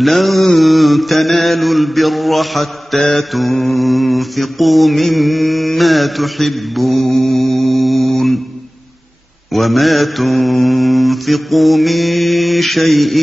لن تنالوا البر حتى تنفقوا مما تحبون وما تنفقوا من شيء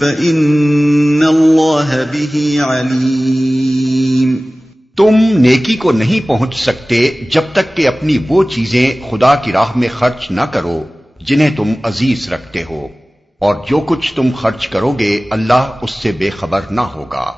فإن الله به عليم تم نیکی کو نہیں پہنچ سکتے جب تک کہ اپنی وہ چیزیں خدا کی راہ میں خرچ نہ کرو جنہیں تم عزیز رکھتے ہو۔ اور جو کچھ تم خرچ کرو گے اللہ اس سے بے خبر نہ ہوگا۔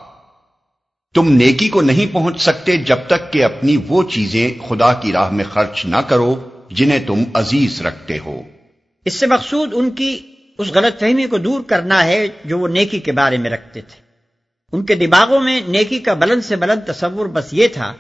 تم نیکی کو نہیں پہنچ سکتے جب تک کہ اپنی وہ چیزیں خدا کی راہ میں خرچ نہ کرو جنہیں تم عزیز رکھتے ہو۔ اس سے مقصود ان کی اس غلط فہمی کو دور کرنا ہے جو وہ نیکی کے بارے میں رکھتے تھے۔ ان کے دماغوں میں نیکی کا بلند سے بلند تصور بس یہ تھا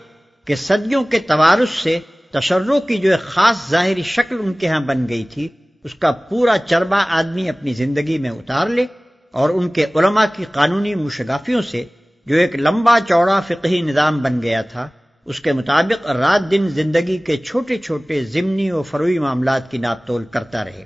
کہ صدیوں کے توارث سے تشروں کی جو ایک خاص ظاہری شکل ان کے ہاں بن گئی تھی اس کا پورا چربا آدمی اپنی زندگی میں اتار لے اور ان کے علماء کی قانونی مشگافیوں سے جو ایک لمبا چوڑا فقہی نظام بن گیا تھا، اس کے مطابق رات دن زندگی کے چھوٹے چھوٹے ضمنی و فروئی معاملات کی ناپ تول کرتا رہے۔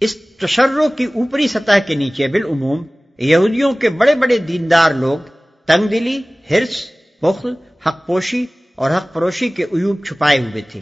اس تشروں کی اوپری سطح کے نیچے بالعموم یہودیوں کے بڑے بڑے دیندار لوگ تنگ دلی ہرس بخل حق پوشی اور حق پروشی کے عیوب چھپائے ہوئے تھے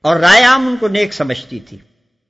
اور رائے عام ان کو نیک سمجھتی تھی۔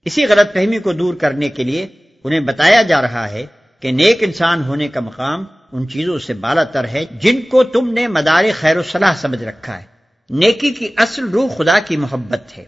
اسی غلط فہمی کو دور کرنے کے لیے انہیں بتایا جا رہا ہے کہ نیک انسان ہونے کا مقام ان چیزوں سے بالا تر ہے جن کو تم نے مدار خیر و صلاح سمجھ رکھا ہے۔ نیکی کی اصل روح خدا کی محبت ہے۔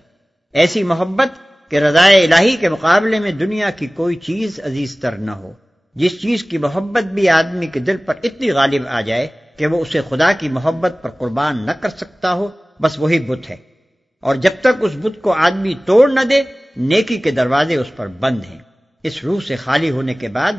ایسی محبت کہ رضائے الہی کے مقابلے میں دنیا کی کوئی چیز عزیز تر نہ ہو۔ جس چیز کی محبت بھی آدمی کے دل پر اتنی غالب آ جائے کہ وہ اسے خدا کی محبت پر قربان نہ کر سکتا ہو، بس وہی بت ہے۔ اور جب تک اس بت کو آدمی توڑ نہ دے نیکی کے دروازے اس پر بند ہیں۔ اس روح سے خالی ہونے کے بعد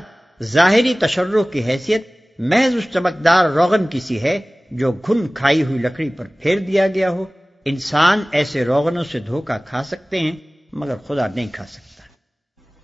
ظاہری تشرح کی حیثیت محض اس چمکدار روغن کی سی ہے جو گھن کھائی ہوئی لکڑی پر پھیر دیا گیا ہو۔ انسان ایسے روغنوں سے دھوکہ کھا سکتے ہیں، مگر خدا نہیں کھا سکتا۔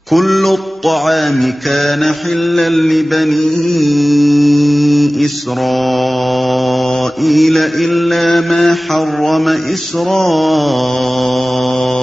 كل الطعام كان حلا لبني إسرائيل إلا ما حرم إسرائيل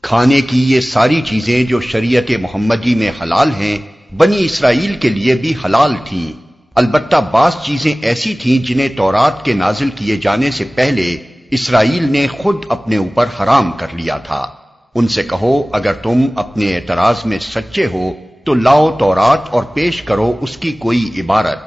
کھانے کی یہ ساری چیزیں جو شریعت محمدی میں حلال ہیں، بنی اسرائیل کے لیے بھی حلال تھیں۔ البتہ بعض چیزیں ایسی تھیں جنہیں تورات کے نازل کیے جانے سے پہلے اسرائیل نے خود اپنے اوپر حرام کر لیا تھا۔ ان سے کہو، اگر تم اپنے اعتراض میں سچے ہو، تو لاؤ تورات اور پیش کرو اس کی کوئی عبارت۔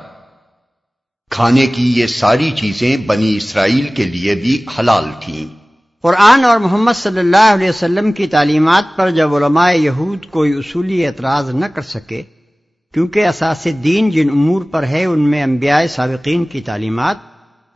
کھانے کی یہ ساری چیزیں بنی اسرائیل کے لیے بھی حلال تھیں۔ قرآن اور محمد صلی اللہ علیہ وسلم کی تعلیمات پر جب علماء یہود کوئی اصولی اعتراض نہ کر سکے، کیونکہ اساس دین جن امور پر ہے، ان میں انبیاء سابقین کی تعلیمات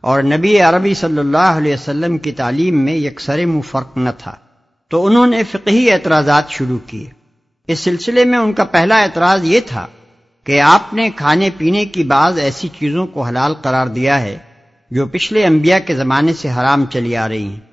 اور نبی عربی صلی اللہ علیہ وسلم کی تعلیم میں یکسر منہ فرق نہ تھا۔ تو انہوں نے فقہی اعتراضات شروع کیے۔ اس سلسلے میں ان کا پہلا اعتراض یہ تھا کہ آپ نے کھانے پینے کی بعض ایسی چیزوں کو حلال قرار دیا ہے جو پچھلے انبیاء کے زمانے سے حرام چلی آ رہی ہیں۔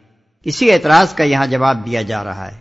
اسی اعتراض کا یہاں جواب دیا جا رہا ہے۔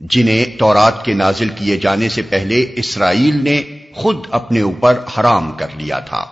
جنہیں تورات کے نازل کیے جانے سے پہلے اسرائیل نے خود اپنے اوپر حرام کر لیا تھا۔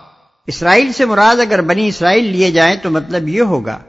اسرائیل سے مراد اگر بنی اسرائیل لیے جائیں تو مطلب یہ ہوگا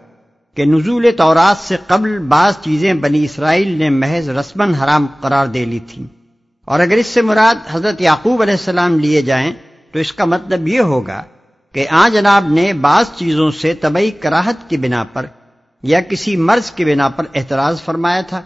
کہ نزول تورات سے قبل بعض چیزیں بنی اسرائیل نے محض رسمن حرام قرار دے لی تھیں۔ اور اگر اس سے مراد حضرت یعقوب علیہ السلام لیے جائیں تو اس کا مطلب یہ ہوگا کہ آ جناب نے بعض چیزوں سے طبعی کراہت کی بنا پر یا کسی مرض کی بنا پر احتراز فرمایا تھا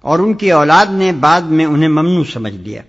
اور ان کی اولاد نے بعد میں انہیں ممنوع سمجھ لیا۔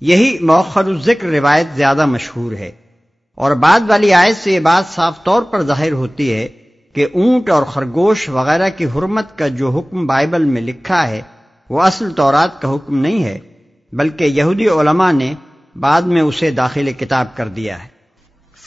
یہی موخر الذکر روایت زیادہ مشہور ہے۔ اور بعد والی آیت سے یہ بات صاف طور پر ظاہر ہوتی ہے کہ اونٹ اور خرگوش وغیرہ کی حرمت کا جو حکم بائبل میں لکھا ہے، وہ اصل طورات کا حکم نہیں ہے، بلکہ یہودی علماء نے بعد میں اسے داخل کتاب کر دیا ہے۔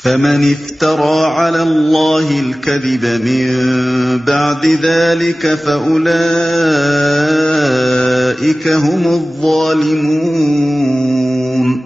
فمن افترى على الله الكذب من بعد ذلك فأولئك هم الظالمون.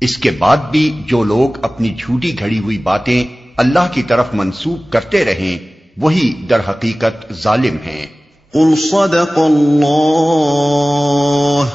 اس کے بعد بھی جو لوگ اپنی جھوٹی گھڑی ہوئی باتیں اللہ کی طرف منسوب کرتے رہیں وہی در حقیقت ظالم ہیں۔ قل صدق اللہ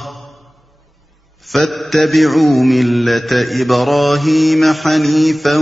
فاتبعوا ملة ابراہیم حنیفا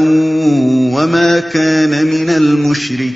وما كان من المشرکین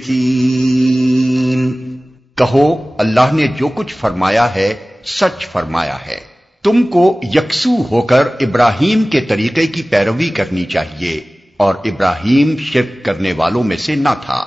کہو اللہ نے جو کچھ فرمایا ہے سچ فرمایا ہے۔ تم کو یکسو ہو کر ابراہیم کے طریقے کی پیروی کرنی چاہیے اور ابراہیم شرک کرنے والوں میں سے نہ تھا۔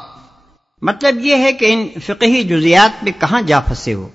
مطلب یہ ہے کہ ان فقہی جزیات میں کہاں جا پھنسے ہو؟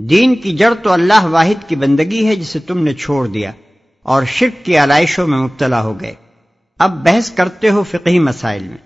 دین کی جڑ تو اللہ واحد کی بندگی ہے جسے تم نے چھوڑ دیا اور شرک کی آلائشوں میں مبتلا ہو گئے۔ اب بحث کرتے ہو فقہی مسائل میں۔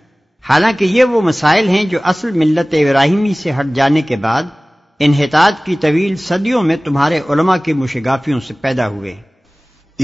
حالانکہ یہ وہ مسائل ہیں جو اصل ملت ابراہیمی سے ہٹ جانے کے بعد انحطاط کی طویل صدیوں میں تمہارے علماء کی مشگافیوں سے پیدا ہوئے۔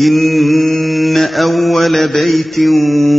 ان اول بیت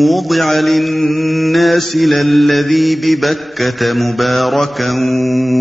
وضع للناس للذی ببکت مبارکا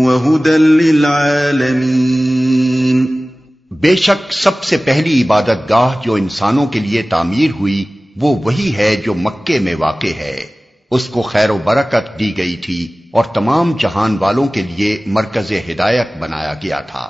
وہدا للعالمین بے شک سب سے پہلی عبادت گاہ جو انسانوں کے لیے تعمیر ہوئی وہ وہی ہے جو مکے میں واقع ہے۔ اس کو خیر و برکت دی گئی تھی اور تمام جہان والوں کے لیے مرکز ہدایت بنایا گیا تھا۔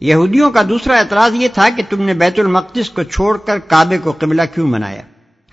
یہودیوں کا دوسرا اعتراض یہ تھا کہ تم نے بیت المقدس کو چھوڑ کر کعبے کو قبلہ کیوں بنایا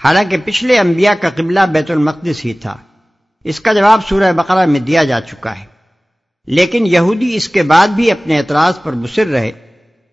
حالانکہ پچھلے انبیاء کا قبلہ بیت المقدس ہی تھا۔ اس کا جواب سورہ بقرہ میں دیا جا چکا ہے۔ لیکن یہودی اس کے بعد بھی اپنے اعتراض پر بسر رہے۔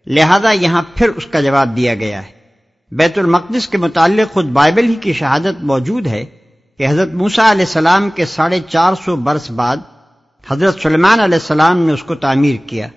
لہذا یہاں پھر اس کا جواب دیا گیا ہے۔ بیت المقدس کے متعلق خود بائبل ہی کی شہادت موجود ہے کہ حضرت موسا علیہ السلام کے ساڑھے چار سو برس بعد حضرت سلمان علیہ السلام نے اس کو تعمیر کیا۔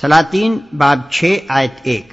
سلاطین باب چھ، آیت ایک۔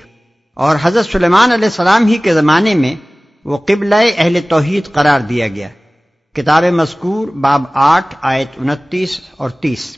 اور حضرت سلیمان علیہ السلام ہی کے زمانے میں وہ قبل اہل توحید قرار دیا گیا۔ کتاب مذکور، باب آٹھ، آیت انتیس اور تیس۔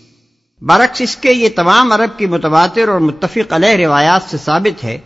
برعکس اس کے یہ تمام عرب کی متواتر اور متفق علیہ روایات سے ثابت ہے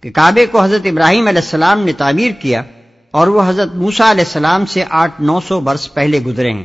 کہ کعبے کو حضرت ابراہیم علیہ السلام نے تعمیر کیا اور وہ حضرت موسا علیہ السلام سے آٹھ، نو سو برس پہلے گزرے ہیں۔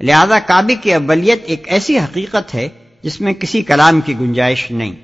لہذا کعبے کی اولیت ایک ایسی حقیقت ہے جس میں کسی کلام کی گنجائش نہیں۔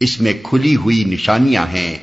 اس میں کھلی ہوئی نشانیاں ہیں۔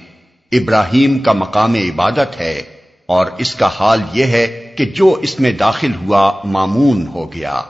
ابراہیم کا مقام عبادت ہے اور اس کا حال یہ ہے کہ جو اس میں داخل ہوا معمون ہو گیا۔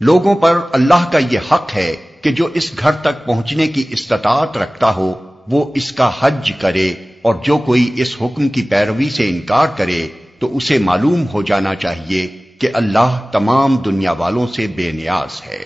لوگوں پر اللہ کا یہ حق ہے کہ جو اس گھر تک پہنچنے کی استطاعت رکھتا ہو، وہ اس کا حج کرے اور جو کوئی اس حکم کی پیروی سے انکار کرے، تو اسے معلوم ہو جانا چاہیے کہ اللہ تمام دنیا والوں سے بے نیاز ہے۔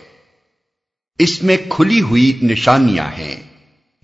اس میں کھلی ہوئی نشانیاں ہیں۔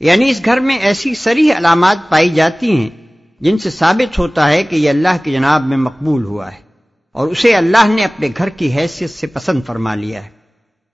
یعنی اس گھر میں ایسی سری علامات پائی جاتی ہیں جن سے ثابت ہوتا ہے کہ یہ اللہ کی جناب میں مقبول ہوا ہے اور اسے اللہ نے اپنے گھر کی حیثیت سے پسند فرما لیا ہے۔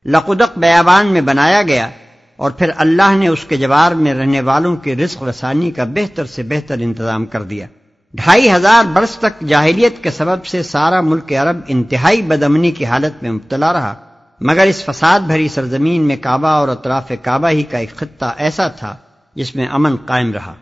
لقدق بیابان میں بنایا گیا اور پھر اللہ نے اس کے جوار میں رہنے والوں کے رزق رسانی کا بہتر سے بہتر انتظام کر دیا۔ ڈھائی ہزار برس تک جاہلیت کے سبب سے سارا ملک عرب انتہائی بدمنی کی حالت میں مبتلا رہا۔ مگر اس فساد بھری سرزمین میں کعبہ اور اطراف کعبہ ہی کا ایک خطہ ایسا تھا جس میں امن قائم رہا،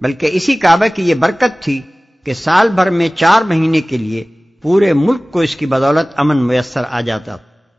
بلکہ اسی کعبہ کی یہ برکت تھی کہ سال بھر میں چار مہینے کے لیے پورے ملک کو اس کی بدولت امن میسر آ جاتا۔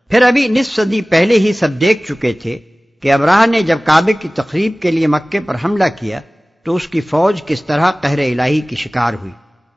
پھر ابھی نصف صدی پہلے ہی سب دیکھ چکے تھے کہ ابراہ نے جب کعبے کی تقریب کے لیے مکے پر حملہ کیا تو اس کی فوج کس طرح قہر الہی کی شکار ہوئی۔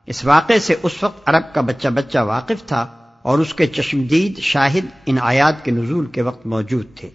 اس واقعے سے اس وقت عرب کا بچہ بچہ واقف تھا۔ اور اس کے چشمدید شاہد ان آیات کے نزول کے وقت موجود تھے۔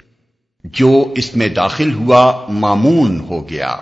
جو اس میں داخل ہوا معمون ہو گیا۔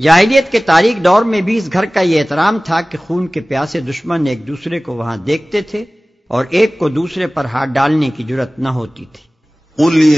جاہلیت کے تاریخ دور میں بھی اس گھر کا یہ احترام تھا کہ خون کے پیاسے دشمن ایک دوسرے کو وہاں دیکھتے تھے اور ایک کو دوسرے پر ہاتھ ڈالنے کی جرت نہ ہوتی تھی۔ قل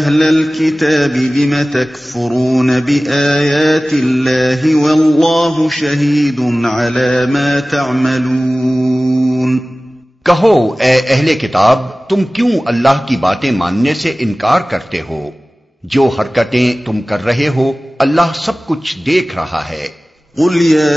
أهل الكتاب لم تكفرون بآيات الله والله شهيد على ما تعملون کہو اے اہل کتاب تم کیوں اللہ کی باتیں ماننے سے انکار کرتے ہو؟ جو حرکتیں تم کر رہے ہو اللہ سب کچھ دیکھ رہا ہے۔ قل يا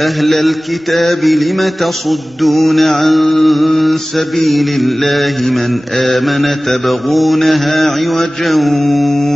أهل الكتاب لم تصدون عن سبيل الله من آمن تبغونها عوجا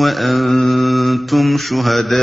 وأنتم شهداء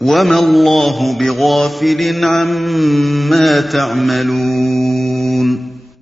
وما الله بغافل عما تعملون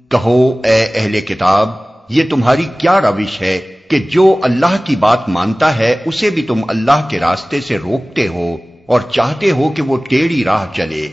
کہو، اے اہل کتاب، یہ تمہاری کیا روش ہے کہ جو اللہ کی بات مانتا ہے، اسے بھی تم اللہ کے راستے سے روکتے ہو۔ اور چاہتے ہو کہ وہ ٹیڑھی راہ چلے۔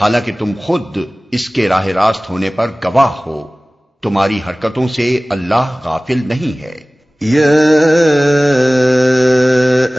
حالانکہ تم خود اس کے راہ راست ہونے پر گواہ ہو۔ تمہاری حرکتوں سے اللہ غافل نہیں ہے۔ یا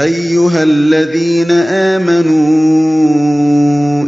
ایوہا الذین آمنوا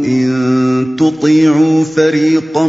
ان تطیعوا فریقا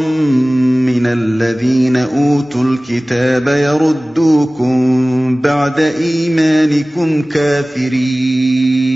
من الذین اوتوا الكتاب یردوکم بعد ایمانکم کافرین۔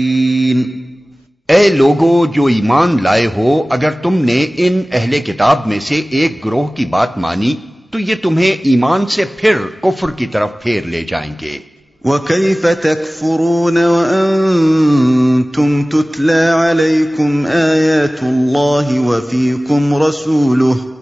اے لوگو، جو ایمان لائے ہو، اگر تم نے ان اہل کتاب میں سے ایک گروہ کی بات مانی، تو یہ تمہیں ایمان سے پھر کفر کی طرف پھیر لے جائیں گے۔ وَكَيْفَ تَكْفُرُونَ وَأَنتُمْ تُتْلَى عَلَيْكُمْ آيَاتُ اللَّهِ وَفِيكُمْ رَسُولُهُ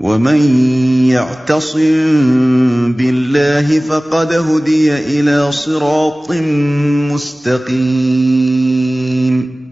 ومن يعتصم بالله فقد هدي الى صراط مستقيم۔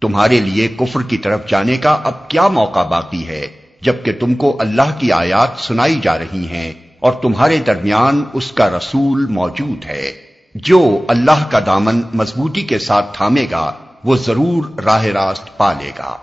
تمہارے لیے کفر کی طرف جانے کا اب کیا موقع باقی ہے؟ جبکہ تم کو اللہ کی آیات سنائی جا رہی ہیں اور تمہارے درمیان اس کا رسول موجود ہے۔ جو اللہ کا دامن مضبوطی کے ساتھ تھامے گا، وہ ضرور راہ راست پالے گا۔